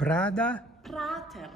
Prada? Prater.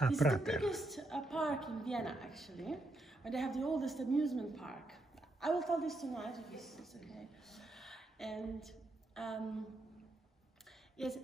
Ah, It's Prater. the biggest uh, park in Vienna, actually, where they have the oldest amusement park. I will tell this tonight if this is okay. And um, yes,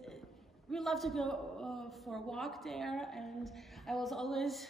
we love to go uh, for a walk there, and I was always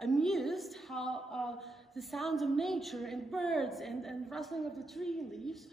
amused how uh, the sounds of nature and birds and, and rustling of the tree leaves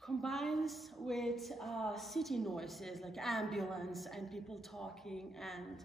combines with uh, city noises like ambulance and people talking and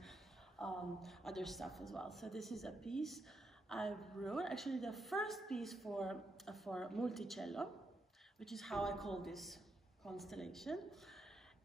um, other stuff as well. So this is a piece I wrote, actually the first piece for, uh, for Multicello, which is how I call this constellation.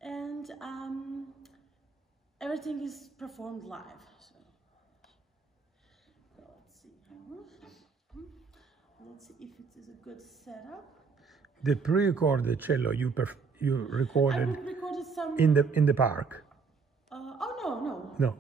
And um, everything is performed live. So, let's see. Hmm. Let's see if it is a good setup. The pre-recorded cello you perf- you recorded recorded some. in the in the park. Uh, oh no, no. No.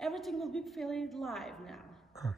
Everything will be played live now. Huh.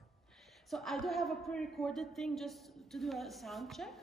So I do have a pre-recorded thing just to do a sound check,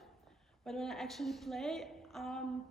but when I actually play, um,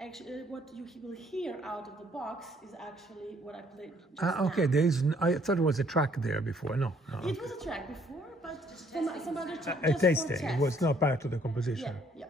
actually what you will hear out of the box is actually what I played. Just Ah, okay. now. There is. n- I thought it was a track there before. No. no. It was a track before, but some, some other track. A just for tasting. It was not part of the composition. Yeah,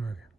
yeah. Okay.